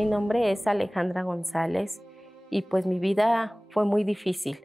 Mi nombre es Alejandra González y pues mi vida fue muy difícil.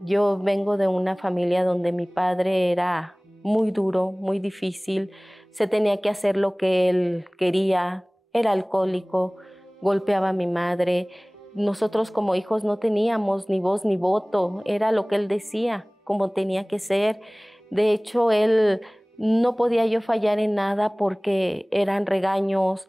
Yo vengo de una familia donde mi padre era muy duro, muy difícil, se tenía que hacer lo que él quería, era alcohólico, golpeaba a mi madre. Nosotros como hijos no teníamos ni voz ni voto, era lo que él decía, como tenía que ser. De hecho, él no podía yo fallar en nada porque eran regaños,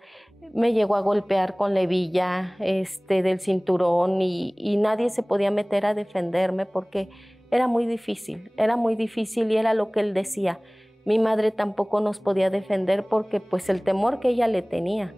me llegó a golpear con la hebilla este, del cinturón y, y, nadie se podía meter a defenderme porque era muy difícil, era muy difícil y era lo que él decía. Mi madre tampoco nos podía defender porque pues el temor que ella le tenía.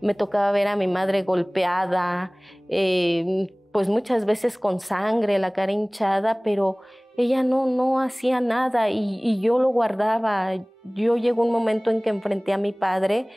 Me tocaba ver a mi madre golpeada, eh, pues muchas veces con sangre, la cara hinchada, pero ella no, no hacía nada y, y yo lo guardaba. Yo llegó un momento en que enfrenté a mi padre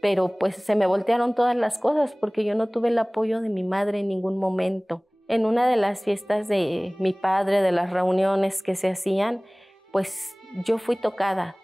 pero pues se me voltearon todas las cosas porque yo no tuve el apoyo de mi madre en ningún momento. En una de las fiestas de mi padre, de las reuniones que se hacían, pues yo fui tocada,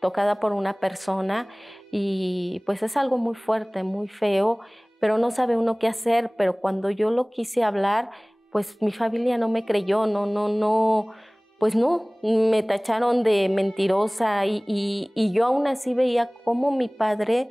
tocada por una persona y pues es algo muy fuerte, muy feo, pero no sabe uno qué hacer, pero cuando yo lo quise hablar, pues mi familia no me creyó, no, no, no, pues no, me tacharon de mentirosa y, yo aún así veía cómo mi padre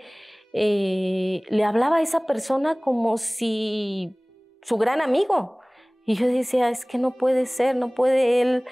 eh, le hablaba a esa persona como si su gran amigo. Y yo decía, es que no puede ser, no puede él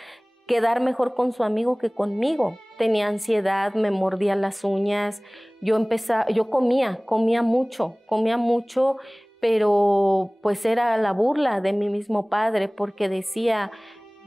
quedar mejor con su amigo que conmigo. Tenía ansiedad, me mordía las uñas, yo empezaba, yo comía, comía mucho, comía mucho, pero pues era la burla de mi mismo padre porque decía,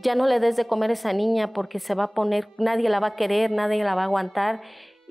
ya no le des de comer a esa niña porque se va a poner, nadie la va a querer, nadie la va a aguantar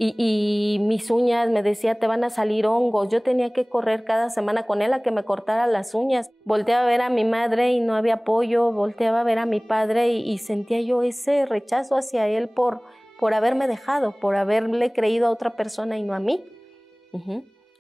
y, mis uñas me decía, te van a salir hongos. Yo tenía que correr cada semana con él a que me cortara las uñas. Volteaba a ver a mi madre y no había apoyo, volteaba a ver a mi padre y, sentía yo ese rechazo hacia él por, por haberme dejado, por haberle creído a otra persona y no a mí.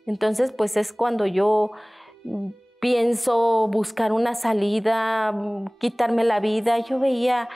Entonces, pues es cuando yo pienso buscar una salida, quitarme la vida. Yo veía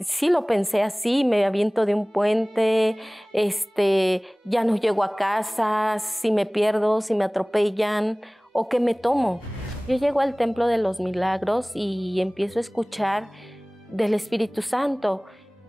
sí lo pensé así, me aviento de un puente, este, ya no llego a casa, si me pierdo, si me atropellan o qué me tomo. Yo llego al Templo de los Milagros y empiezo a escuchar del Espíritu Santo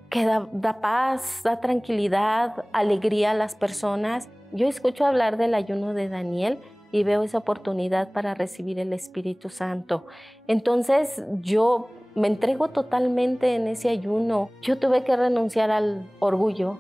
que da paz, da tranquilidad, alegría a las personas. Yo escucho hablar del ayuno de Daniel, y veo esa oportunidad para recibir el Espíritu Santo. Entonces yo me entrego totalmente en ese ayuno. Yo tuve que renunciar al orgullo,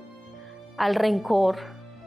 al rencor,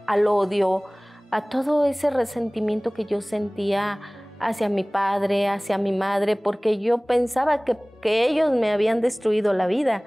al odio, a todo ese resentimiento que yo sentía hacia mi padre, hacia mi madre, porque yo pensaba que, que ellos me habían destruido la vida.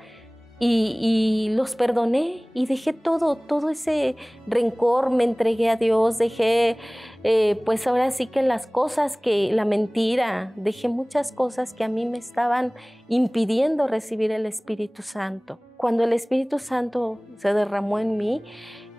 Y, los perdoné y dejé todo, todo ese rencor, me entregué a Dios, dejé eh, pues ahora sí que las cosas que, la mentira, dejé muchas cosas que a mí me estaban impidiendo recibir el Espíritu Santo. Cuando el Espíritu Santo se derramó en mí,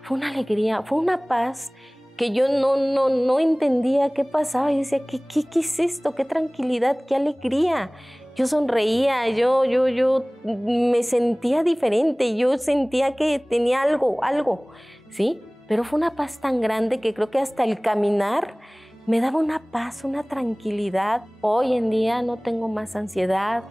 fue una alegría, fue una paz que yo no, no, no entendía qué pasaba. y decía, ¿qué, qué, qué es esto? ¿Qué tranquilidad? ¿Qué alegría? yo sonreía, yo, yo, yo me sentía diferente, yo sentía que tenía algo, algo, ¿sí? Pero fue una paz tan grande que creo que hasta el caminar me daba una paz, una tranquilidad. Hoy en día no tengo más ansiedad,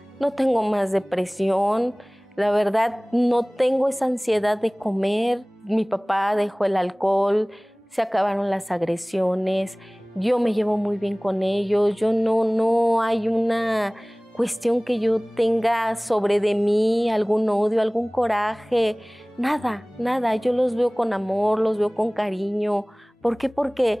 no tengo más depresión, la verdad no tengo esa ansiedad de comer. Mi papá dejó el alcohol, se acabaron las agresiones, yo me llevo muy bien con ellos, yo no, no hay una cuestión que yo tenga sobre de mí, algún odio, algún coraje, nada, nada. Yo los veo con amor, los veo con cariño. ¿Por qué? Porque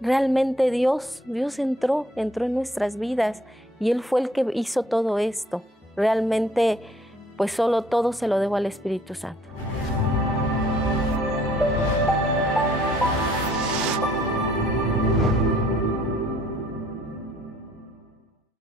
realmente Dios, Dios entró, entró en nuestras vidas y Él fue el que hizo todo esto. Realmente, pues solo todo se lo debo al Espíritu Santo.